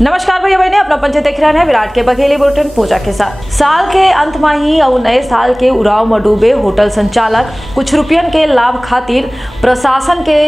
नमस्कार भैया, बहने, अपना पंच देख रहे हैं विराट के बघेली बुलेटिन पूजा के साथ। साल के अंत में ही और नए साल के उड़ाव में डूबे होटल संचालक कुछ रुपयन के लाभ खातिर प्रशासन के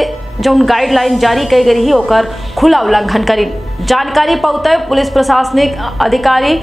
जो गाइडलाइन जारी कई गई ओकर खुला उल्लंघन करी। जानकारी पाते पुलिस प्रशासनिक अधिकारी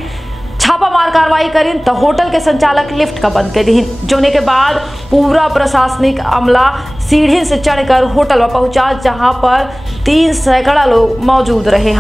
छापामार कार्रवाई करी तो होटल के संचालक लिफ्ट का बंद कर दी जोने के बाद पूरा प्रशासनिक अमला सीढ़ी से चढ़कर होटल में पहुँचा, जहाँ पर तीन सैकड़ा लोग मौजूद रहे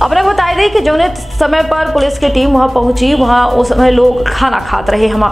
हवा अपने बताई दी कि जोने समय पर पुलिस की टीम वहाँ पहुँची, वहाँ उस समय लोग खाना खाते रहे। हम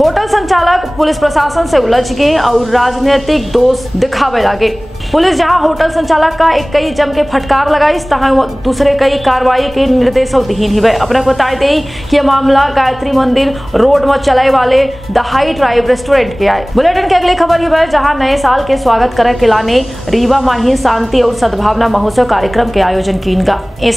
होटल संचालक, पुलिस प्रशासन से उलझ गए और राजनीतिक दोष दिखावे लगे। पुलिस जहाँ होटल संचालक का एक कई जम के फटकार लगाई, तहां दूसरे कई कार्रवाई के निर्देश दीन ही अपने बताए दे कि यह मामला गायत्री मंदिर रोड में चलाए वाले द हाई ट्राइब रेस्टोरेंट के आए। बुलेटिन की अगली खबर ही, जहाँ नए साल के स्वागत करे के लाने रीवा, माही, शांति और सद्भावना महोत्सव कार्यक्रम के आयोजन की इनका इस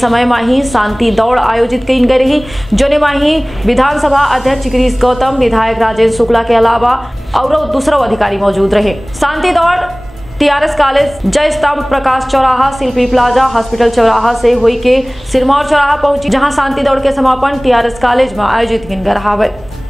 समय माही, शांति दौड़ आयोजित की गई रही। जोने माही विधानसभा अध्यक्ष गिरीश गौतम, विधायक राजेंद्र शुक्ला के अलावा और दूसरा अधिकारी मौजूद रहे। शांति दौड़ टीआरएस कॉलेज जय स्तंभ प्रकाश चौराहा, शिल्पी प्लाजा, हॉस्पिटल चौराहा से हुई के सिरमौर चौराहा पहुँची, जहाँ शांति दौड़ के समापन टीआरएस कॉलेज में आयोजित किन रहा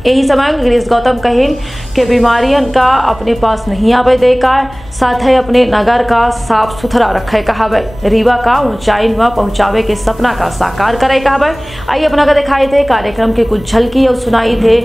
यही समय गिरीश गौतम कहिन के बीमारियन का अपने पास नहीं आवे दे का साथ ही अपने नगर का साफ़ सुथरा रखे कहावे। रीवा का ऊंचाई में पहुंचावे के सपना का साकार करे कहावे। आइए अपना का दिखाए थे कार्यक्रम के कुछ झलकी और सुनाई थे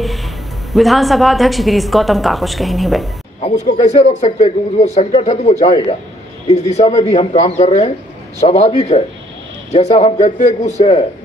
विधानसभा अध्यक्ष गिरीश गौतम का कुछ कहने है हम उसको कैसे रोक सकते हैं? क्योंकि वो संकट है तो वो जाएगा। इस दिशा में भी हम काम कर रहे हैं। स्वाभाविक है। जैसा हम कहते हैं कि उस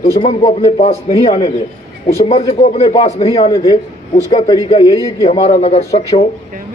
दुश्मन को अपने पास नहीं आने दें। उस मर्ज को अपने पास नहीं आने दें। उसका तरीका यही है कि हमारा नगर स्वच्छ हो।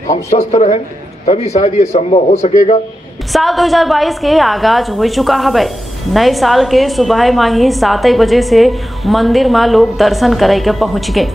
हम स्वस्थ रहें। तभी शायद ये संभव हो सकेगा। साल 2022 के आगाज़ हो चुका है भाई। नए साल के सुबह में ही सात बजे से मंदिर में लोग दर्शन करे के पहुँच गए।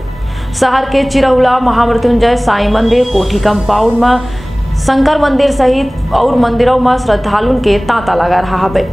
शहर के चिरौला, महामृत्युंजय, साई मंदिर, कोठी कंपाउंड में शंकर मंदिर सहित और मंदिरों में श्रद्धालुओं के तांता लगा रहा है।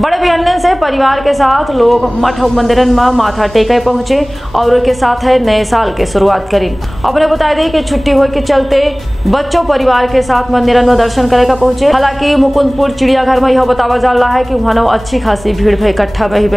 बड़े व्यंजन से परिवार के साथ लोग मठ और मंदिरन में माथा टेके पहुँचे और के साथ है नए साल के शुरुआत करी। अपने बता दी कि छुट्टी हो के चलते बच्चों परिवार के साथ मंदिरन में दर्शन करे का पहुँचे। हालाँकि मुकुंदपुर चिड़ियाघर में यह बतावा जा रहा है कि वहाँ अच्छी खासी भीड़ भी इकट्ठा बही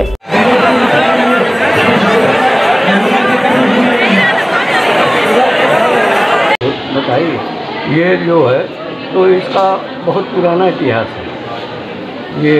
ये जो है तो इसका बहुत पुराना इतिहास है। ये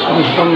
कम से कम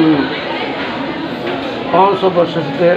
पाँच सौ वर्ष से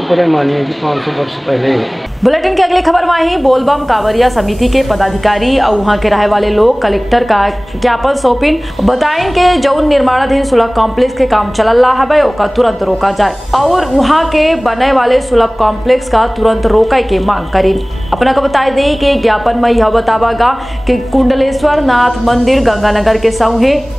ऊपर मानिए कि पाँच सौ वर्ष पहले बुलेटिन की अगली खबर में बोलबम कांवरिया समिति के पदाधिकारी और वहाँ के रहे वाले लोग, कलेक्टर का ज्ञापन सौंपिन। बताइन के जौन निर्माणाधीन सुलभ कॉम्प्लेक्स के काम चल रहा है ओका तुरंत रोका जाए। और वहाँ के बने वाले सुलभ कॉम्प्लेक्स का तुरंत रोके के मांग करी। अपना को बताए दे कि ज्ञापन में यह बतावागा कि कुंडलेश्वर नाथ मंदिर गंगानगर के सौहे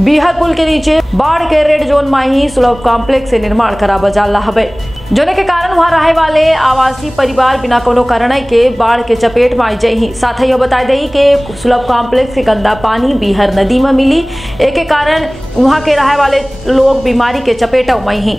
बिहार पुल के नीचे, बाढ़ के रेड जोन में ही सुलभ कॉम्प्लेक्स से निर्माण करा बजा रहा है जोने के कारण वहाँ रहे वाले आवासीय परिवार बिना कोनो कारण के बाढ़ के चपेट में आई जाई साथ ही यह बता दी कि सुलभ कॉम्प्लेक्स के गंदा पानी बिहार नदी में मिली। एक कारण वहाँ के रहे वाले लोग बीमारी के चपेट में ही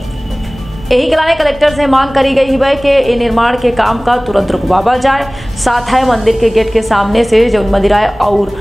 यही के कलेक्टर से मांग करी गई है कि निर्माण के काम का तुरंत रुकवावा जाए। साथ है मंदिर के गेट के सामने से जो मंदिराए और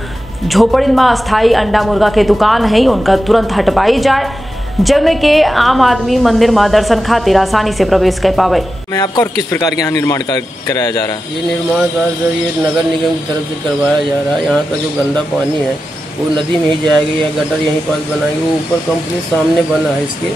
झोपड़ी में अस्थायी अंडा मुर्गा के दुकान है उनका तुरंत हटवाई जाए। जब के आम आदमी मंदिर में दर्शन खातिर आसानी से प्रवेश कर पावे। मैं आपका और किस प्रकार के यहाँ निर्माण कराया जा रहा है? ये निर्माण कार्य ये नगर निगम की तरफ़ से करवाया जा रहा है। यहाँ का जो गंदा पानी है वो नदी में ही जाएगा या गटर यहीं पास बनाएँगे वो ऊपर कम्प्लेक्स सामने बना है इसके।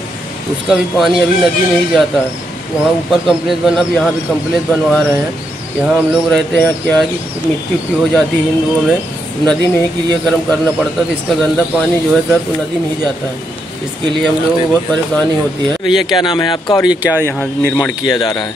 उसका भी पानी अभी नदी में ही जाता है। वहाँ ऊपर कम्प्लेक्स बना अब यहाँ भी कम्प्लेक्स बनवा रहे हैं। यहाँ हम लोग रहते हैं क्या है कि मिट्टी उट्टी हो जाती है हिंदुओं में नदी में ही क्रियाक्रम करना पड़ता है तो इसका गंदा पानी जो है सर तो नदी में ही जाता है। इसके लिए हम लोगों को बहुत परेशानी होती है। भैया क्या नाम है आपका और ये क्या यहाँ निर्माण किया जा रहा है?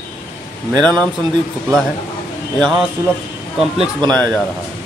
मेरा नाम संदीप शुक्ला है। यहाँ सुलभ कॉम्प्लेक्स बनाया जा रहा है।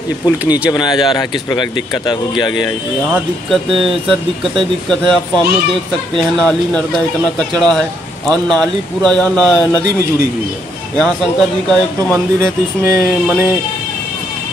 ये पुल के नीचे बनाया जा रहा है, किस प्रकार की दिक्कत हो गया गया यहाँ दिक्कत, सर, दिक्कत दिक्कतें दिक्कत है। आप सामने देख सकते हैं, नाली नर्दा इतना कचरा है और नाली पूरा यहाँ नदी में जुड़ी हुई है। यहाँ शंकर जी का एक तो मंदिर है तो इसमें मैंने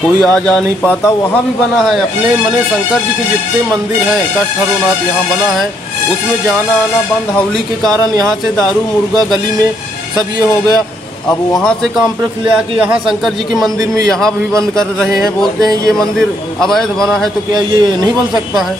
कोई आ जा नहीं पाता। वहाँ भी बना है, अपने मने शंकर जी के जितने मंदिर हैं, कष्ट हरोनाथ यहाँ बना है। उसमें जाना आना बंद, हवली के कारण यहाँ से दारू, मुर्गा, गली में सब ये हो गया। अब वहाँ से कॉम्प्लेक्स ले आके यहाँ शंकर जी के मंदिर में यहाँ भी बंद कर रहे हैं बोलते हैं ये मंदिर अवैध बना है तो क्या ये नहीं बन सकता है?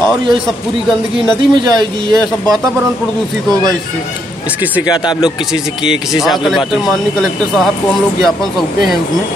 और यही सब पूरी गंदगी नदी में जाएगी ये सब वातावरण प्रदूषित होगा इससे। इसकी शिकायत आप लोग किसी से किए किसी से हाँ, बात कलेक्टर माननीय कलेक्टर साहब को हम लोग ज्ञापन सौंपे हैं उसमें।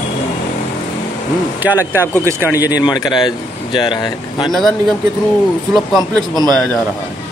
क्या लगता है आपको किस कारण ये निर्माण कराया जा रहा है? नगर निगम के थ्रू सुलभ कॉम्प्लेक्स बनवाया जा रहा है।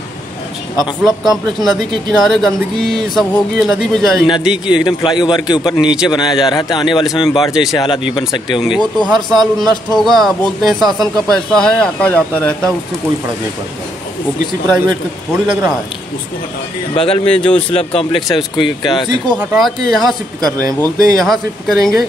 अब सुलभ कॉम्प्लेक्स नदी के किनारे गंदगी सब होगी नदी में जाएगी। नदी की एकदम फ्लाईओवर के ऊपर नीचे बनाया जा रहा है तो आने वाले समय में बाढ़ जैसे हालात भी बन सकते होंगे। वो तो हर साल नष्ट होगा बोलते हैं शासन का पैसा है आता जाता रहता है उससे कोई फ़र्क नहीं पड़ता। वो किसी प्राइवेट का थोड़ी लग रहा है। उसको हटा बगल में जो सुलभ कॉम्प्लेक्स है उसको क्या उसी को हटा के यहाँ शिफ्ट कर रहे हैं बोलते हैं यहाँ शिफ्ट करेंगे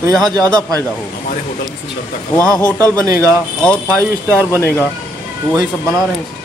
तो यहाँ ज़्यादा फ़ायदा होगा। हमारे होटल की सुंदरता वहाँ होटल बनेगा और फाइव स्टार बनेगा तो वही सब बना रहे हैं।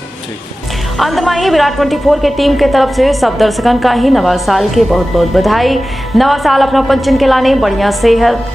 अंत में ही विराट 24 के टीम के तरफ़ से सब दर्शकन का ही नवा साल के बहुत बहुत बधाई। नवा साल अपना पंचन के लाने, बढ़िया सेहत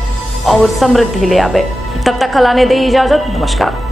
और समृद्धि ले आवे। तब तक खलाने दे इजाज़त, नमस्कार।